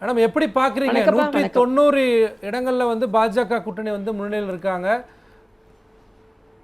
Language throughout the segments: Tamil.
மேடம் எப்படி வணக்கம்ப்பா, நூற்றி. தொண்ணூறு இடங்கள்ல வந்து பாஜக கூட்டணி வந்து முன்னிலையில் இருக்காங்க.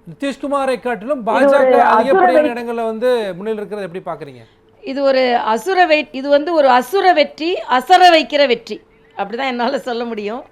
நிதிஷ்குமாரை காட்டிலும் பாஜக அதிகப்படியான இடங்கள்ல வந்து முன்னிலையில் இருக்கிறது எப்படி பாக்குறீங்க இது ஒரு அசுர வெ இது வந்து ஒரு அசுர வெற்றி அசர வைக்கிற வெற்றி. அப்படிதான் என்னால் சொல்ல முடியும்.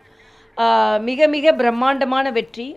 மிக மிக பிரம்மாண்டமான வெற்றி.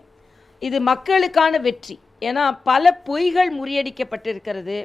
இது மக்களுக்கான வெற்றி. ஏன்னா பல பொய்கள் முறியடிக்கப்பட்டிருக்கிறது.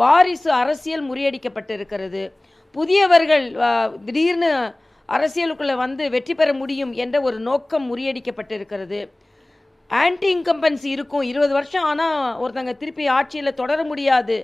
வாரிசு அரசியல் முறியடிக்கப்பட்டிருக்கிறது. புதியவர்கள் திடீர்னு அரசியலுக்குள்ளே வந்து வெற்றி பெற முடியும் என்ற ஒரு நோக்கம் முறியடிக்கப்பட்டிருக்கிறது. ஆன்டி இன்கம்பன்சி இருக்கும் இருபது வருஷம் ஆனால் ஒருத்தங்க திருப்பி ஆட்சியில் தொடர முடியாது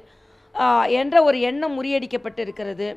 என்ற ஒரு எண்ணம் முறியடிக்கப்பட்டிருக்கிறது.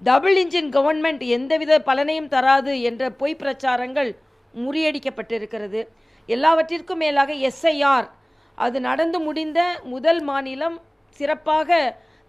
டபுள் இன்ஜின் கவர்மெண்ட் எந்தவித பலனையும் தராது என்ற பொய் பிரச்சாரங்கள் முறியடிக்கப்பட்டிருக்கிறது. எல்லாவற்றிற்கும் மேலாக எஸ்ஐஆர் அது நடந்து முடிந்த முதல் மாநிலம் சிறப்பாக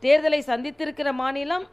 தேர்தலை சந்தித்திருக்கிற மாநிலம்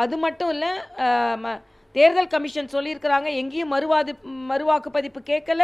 அது மட்டும் இல்லை தேர்தல் கமிஷன் சொல்லியிருக்கிறாங்க எங்கேயும் மறுவாது மறுவாக்குப்பதிப்பு கேட்கல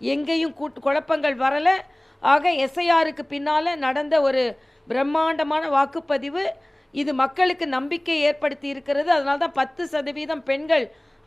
எங்கேயும் கூட்டு குழப்பங்கள் வரலை. ஆக எஸ்ஐஆருக்கு பின்னால் நடந்த ஒரு பிரம்மாண்டமான வாக்குப்பதிவு இது மக்களுக்கு நம்பிக்கை ஏற்படுத்தி இருக்கிறது. அதனால தான் பத்து சதவீதம் பெண்கள்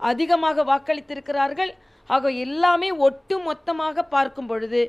அதிகமாக வாக்களித்திருக்கிறார்கள். ஆக எல்லாமே ஒட்டு மொத்தமாக பார்க்கும் பொழுது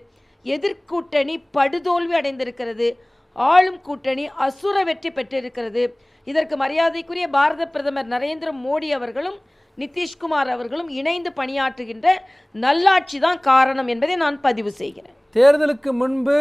எதிர்கூட்டணி படுதோல்வி அடைந்திருக்கிறது. ஆளும் கூட்டணி அசுர வெற்றி பெற்றிருக்கிறது. இதற்கு மரியாதைக்குரிய பாரத பிரதமர் நரேந்திர மோடி அவர்களும் நிதிஷ்குமார் அவர்களும் இணைந்து பணியாற்றுகின்ற நல்லாட்சி தான் காரணம் என்பதை நான் பதிவு செய்கிறேன். தேர்தலுக்கு முன்பு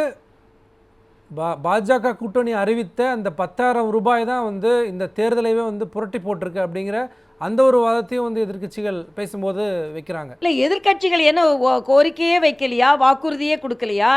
பா பாஜக கூட்டணி அறிவித்த அந்த பத்தாயிரம் ரூபாய் தான் வந்து இந்த தேர்தலையே வந்து புரட்டி போட்டிருக்கு அப்படிங்கிற அந்த ஒரு வாதத்தையும் வந்து எதிர்க்கட்சிகள் பேசும்போது வைக்கிறாங்க. இல்லை எதிர்க்கட்சிகள் என்ன கோரிக்கையே வைக்கலையா வாக்குறுதியே கொடுக்கலையா?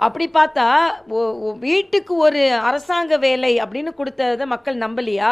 அப்படி பார்த்தா ஒ- வீட்டுக்கு ஒரு அரசாங்க வேலை அப்படின்னு கொடுத்ததை மக்கள் நம்பலையா?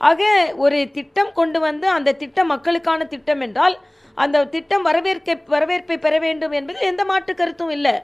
ஆக ஒரு திட்டம் கொண்டு வந்து அந்த திட்டம் மக்களுக்கான திட்டம் என்றால் அந்த திட்டம் வரவேற்க வரவேற்பை பெற வேண்டும் என்பது எந்த மாற்று கருத்தும் இல்லை.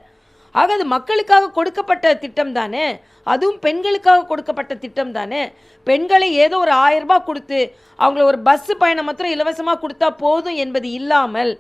ஆக அது மக்களுக்காக கொடுக்கப்பட்ட திட்டம் தானே? அதுவும் பெண்களுக்காக கொடுக்கப்பட்ட திட்டம் தானே? பெண்களை ஏதோ ஒரு ஆயிரம் ரூபாய் கொடுத்து அவங்கள ஒரு பஸ் பயணம் மாத்திரம் இலவசமாக கொடுத்தா போதும் என்பது இல்லாமல்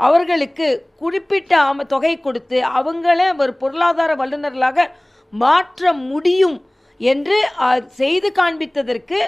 அவர்களுக்கு குறிப்பிட்ட அம தொகை கொடுத்து அவங்கள ஒரு பொருளாதார வல்லுநர்களாக மாற்ற முடியும் என்று செய்து காண்பித்ததற்கு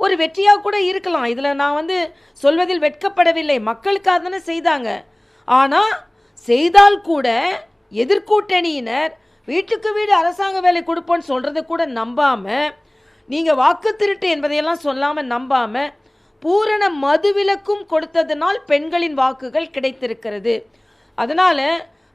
ஒரு வெற்றியாக கூட இருக்கலாம். இதில் நான் வந்து சொல்வதில் வெட்கப்படவில்லை. மக்களுக்காக தானே செய்தாங்க. ஆனால் செய்தால் கூட எதிர்கூட்டணியினர் வீட்டுக்கு வீடு அரசாங்க வேலை கொடுப்போன்னு சொல்கிறத கூட நம்பாமல் நீங்கள் வாக்கு திருட்டு என்பதையெல்லாம் சொல்லாமல் நம்பாமல் பூரண மதுவிலக்கும் கொடுத்ததனால் பெண்களின் வாக்குகள் கிடைத்திருக்கிறது. அதனால்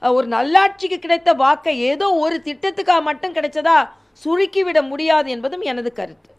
ஒரு நல்லாட்சிக்கு கிடைத்த வாக்கை ஏதோ ஒரு திட்டத்துக்காக மட்டும் கிடைச்சதா சுருக்கிவிட முடியாது என்பதும் எனது கருத்து.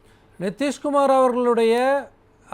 நிதிஷ்குமார் அவர்களுடைய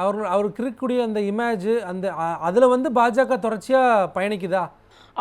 அவர் அவருக்கு இருக்கக்கூடிய அந்த இமேஜ் அந்த அதில் வந்து பாஜக தொடர்ச்சியாக பயணிக்குதா?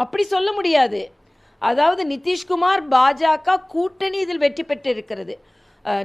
அப்படி சொல்ல முடியாது. அதாவது நிதிஷ்குமார் பாஜக கூட்டணி இதில் வெற்றி பெற்றிருக்கிறது.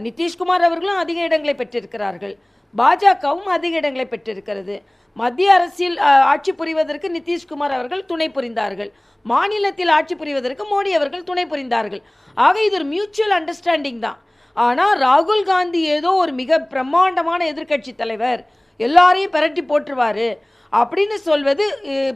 நிதிஷ்குமார் அவர்களும் அதிக இடங்களை பெற்றிருக்கிறார்கள். பாஜகவும் அதிக இடங்களை பெற்றிருக்கிறது. மத்திய அரசில் ஆட்சி புரிவதற்கு நிதிஷ்குமார் அவர்கள் துணை புரிந்தார்கள். மாநிலத்தில் ஆட்சி புரிவதற்கு மோடி அவர்கள் துணை புரிந்தார்கள். ஆக இது ஒரு மியூச்சுவல் அண்டர்ஸ்டாண்டிங் தான். ஆனால் ராகுல் காந்தி ஏதோ ஒரு மிக பிரம்மாண்டமான எதிர்க்கட்சி தலைவர். எல்லாரையும் பிரட்டி போட்டுருவார் அப்படின்னு சொல்வது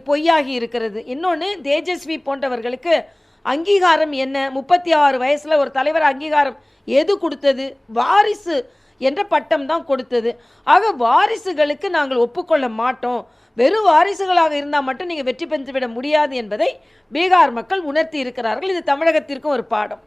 பொய்யாகி இருக்கிறது. இன்னொன்று தேஜஸ்வி போன்றவர்களுக்கு அங்கீகாரம் என்ன? முப்பத்தி ஆறு வயசில் ஒரு தலைவர் அங்கீகாரம் எது கொடுத்தது? வாரிசு என்ற பட்டம் தான் கொடுத்தது. ஆக வாரிசுகளுக்கு நாங்கள் ஒப்புக்கொள்ள மாட்டோம். வெறும் வாரிசுகளாக இருந்தால் மட்டும் நீங்கள் வெற்றி பெற்று விட முடியாது என்பதை பீகார் மக்கள் உணர்த்தி இருக்கிறார்கள். இது தமிழகத்திற்கும் ஒரு பாடம்.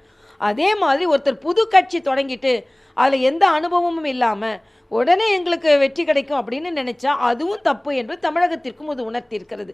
அதே மாதிரி ஒருத்தர் புது கட்சி தொடங்கிட்டு அதில் எந்த அனுபவமும் இல்லாமல் உடனே எங்களுக்கு வெற்றி கிடைக்கும் அப்படின்னு நினச்சா அதுவும் தப்பு என்று தமிழகத்திற்கும் அது உணர்த்தி இருக்கிறது.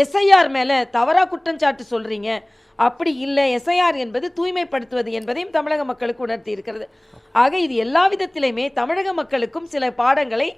எஸ்ஐஆர் மேலே தவறாக குற்றஞ்சாட்டு சொல்கிறீங்க அப்படி இல்லை. எஸ்ஐஆர் என்பது தூய்மைப்படுத்துவது என்பதையும் தமிழக மக்களுக்கு உணர்த்தி இருக்கிறது. ஆக இது எல்லா விதத்திலையுமே தமிழக மக்களுக்கும் சில பாடங்களை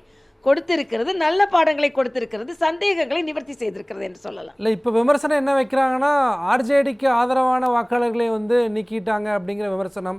கொடுத்திருக்கிறது. நல்ல பாடங்களை கொடுத்திருக்கிறது. சந்தேகங்களை நிவர்த்தி செய்திருக்கிறது என்று சொல்லலாம். இல்லை இப்போ விமர்சனம் என்ன வைக்கிறாங்கன்னா ஆர்ஜேடிக்கு ஆதரவான வாக்காளர்களை வந்து நீக்கிட்டாங்க அப்படிங்கிற விமர்சனம்.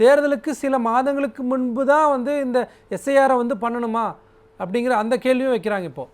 தேர்தலுக்கு சில மாதங்களுக்கு முன்பு தான் வந்து இந்த எஸ்ஐஆரை வந்து பண்ணணுமா அப்படிங்கிற அந்த கேள்வியும் வைக்கிறாங்க இப்போ.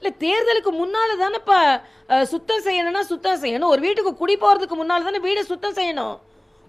இல்லை தேர்தலுக்கு முன்னால் தானேப்பா இப்போ சுத்தம் செய்யணும்னா சுத்தம் செய்யணும். ஒரு வீட்டுக்கு குடி போகிறதுக்கு முன்னால் தானே வீடை சுத்தம் செய்யணும்.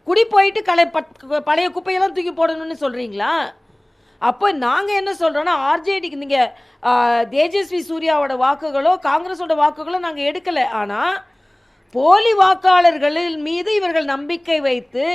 குடி போயிட்டு களை பழைய குப்பையெல்லாம் தூக்கி போடணும்னு சொல்கிறீங்களா அப்போ நாங்கள் என்ன சொல்கிறோன்னா ஆர்ஜேடிக்கு நீங்கள் தேஜஸ்வி சூர்யாவோட வாக்குகளோ காங்கிரஸோட வாக்குகளோ நாங்கள் எடுக்கலை. ஆனால் போலி வாக்காளர்களின் மீது இவர்கள் நம்பிக்கை வைத்து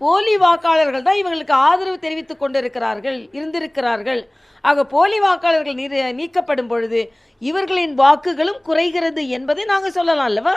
போலி வாக்காளர்கள் தான் இவங்களுக்கு ஆதரவு தெரிவித்துக் கொண்டிருக்கிறார்கள் இருந்திருக்கிறார்கள். ஆக போலி வாக்காளர்கள் நீர் நீக்கப்படும் பொழுது இவர்களின் வாக்குகளும் குறைகிறது என்பதை நாங்கள் சொல்லலாம் அல்லவா?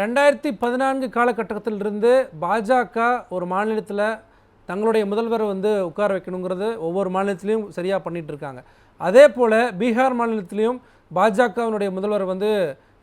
ரெண்டாயிரத்தி பதினான்கு காலகட்டத்திலிருந்து பாஜக ஒரு மாநிலத்தில் தங்களுடைய முதல்வரை வந்து உட்கார வைக்கணுங்கிறது ஒவ்வொரு மாநிலத்திலையும் சரியாக பண்ணிட்டு இருக்காங்க அதே போல் பீகார் மாநிலத்திலையும் பாஜகவினுடைய முதல்வரை வந்து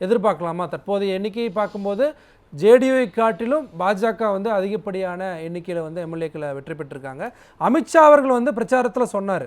எதிர்பார்க்கலாமா? தற்போதைய எண்ணிக்கையை பார்க்கும்போது ஜேடியூவை காட்டிலும் பாஜக வந்து அதிகப்படியான எண்ணிக்கையில் வந்து எம்எல்ஏக்களை வெற்றி பெற்றிருக்காங்க. அமித்ஷா அவர்கள் வந்து பிரச்சாரத்தில் சொன்னார்.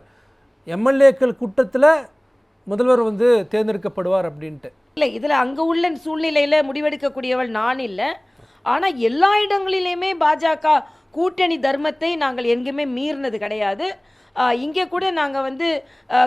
எம்எல்ஏக்கள் கூட்டத்தில் முதல்வர் வந்து தேர்ந்தெடுக்கப்படுவார் அப்படின்ட்டு. இல்லை இதில் அங்கே உள்ள சூழ்நிலையில் முடிவெடுக்கக்கூடியவள் நான் இல்லை. ஆனால் எல்லா இடங்களிலுமே பாஜக கூட்டணி தர்மத்தை நாங்கள் எங்கேயுமே மீறினது கிடையாது. இங்கே கூட நாங்கள் வந்து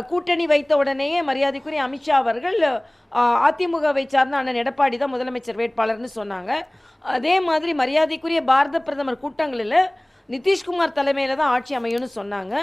கூட்டணி வைத்த உடனேயே மரியாதைக்குரிய அமித்ஷா அவர்கள் அதிமுகவை சார்ந்த அண்ணன் எடப்பாடி தான் முதலமைச்சர் வேட்பாளர்னு சொன்னாங்க. அதே மாதிரி மரியாதைக்குரிய பாரத பிரதமர் கூட்டங்களில் நிதிஷ்குமார் தலைமையில் தான் ஆட்சி அமையும்னு சொன்னாங்க.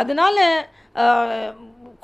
அதனால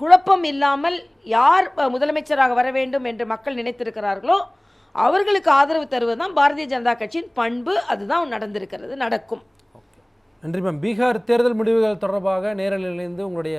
குழப்பம் இல்லாமல் யார் முதலமைச்சராக வர வேண்டும் என்று மக்கள் நினைத்திருக்கிறார்களோ அவர்களுக்கு ஆதரவு தருவது தான் பாரதிய ஜனதா கட்சியின் பண்பு. அதுதான் நடந்திருக்கிறது நடக்கும். நன்றி மேம் பீகார் தேர்தல் முடிவுகள் தொடர்பாக நேரலையிலிருந்து உங்களுடைய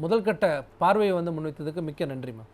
முதல்கட்ட பார்வையை வந்து முன்வைத்ததுக்கு மிக்க நன்றி மேம்